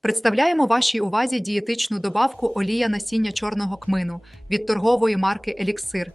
Представляємо вашій увазі дієтичну добавку олія насіння чорного кмину від торгової марки Еліксир.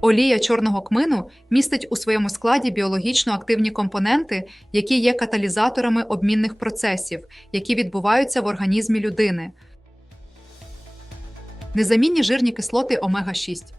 Олія чорного кмину містить у своєму складі біологічно активні компоненти, які є каталізаторами обмінних процесів, які відбуваються в організмі людини. Незамінні жирні кислоти омега 6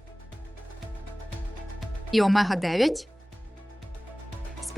і омега 9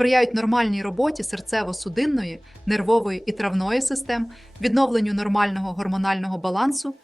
сприяють нормальній роботі серцево-судинної, нервової і травної систем, відновленню нормального гормонального балансу.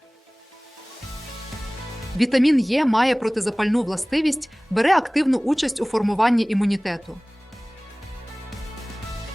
Вітамін Е має протизапальну властивість, бере активну участь у формуванні імунітету.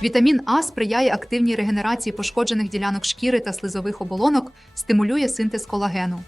Вітамін А сприяє активній регенерації пошкоджених ділянок шкіри та слизових оболонок, стимулює синтез колагену.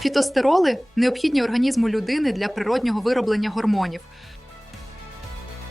Фітостероли необхідні організму людини для природнього вироблення гормонів,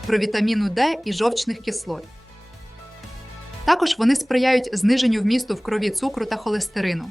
провітаміну Д і жовчних кислот. Також вони сприяють зниженню вмісту в крові цукру та холестерину.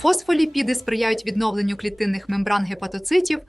Фосфоліпіди сприяють відновленню клітинних мембран гепатоцитів,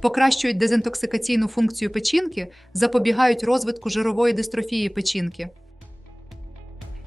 покращують дезінтоксикаційну функцію печінки, запобігають розвитку жирової дистрофії печінки.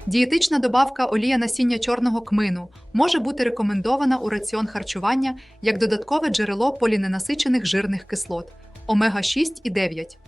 Дієтична добавка олія насіння чорного кмину може бути рекомендована у раціон харчування як додаткове джерело поліненасичених жирних кислот омега 6 і 9.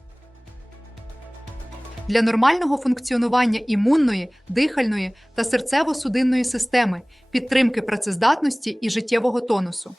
Для нормального функціонування імунної, дихальної та серцево-судинної системи, підтримки працездатності і життєвого тонусу.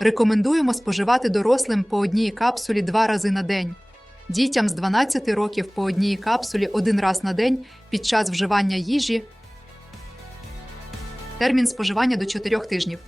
Рекомендуємо споживати дорослим по одній капсулі два рази на день, дітям з 12 років по одній капсулі один раз на день під час вживання їжі. Термін споживання до 4 тижнів.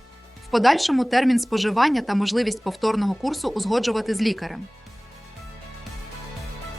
Подальшому термін споживання та можливість повторного курсу узгоджувати з лікарем.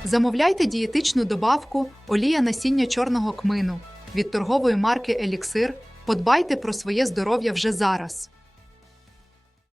Замовляйте дієтичну добавку олія насіння чорного кмину від торгової марки Еліксир. Подбайте про своє здоров'я вже зараз.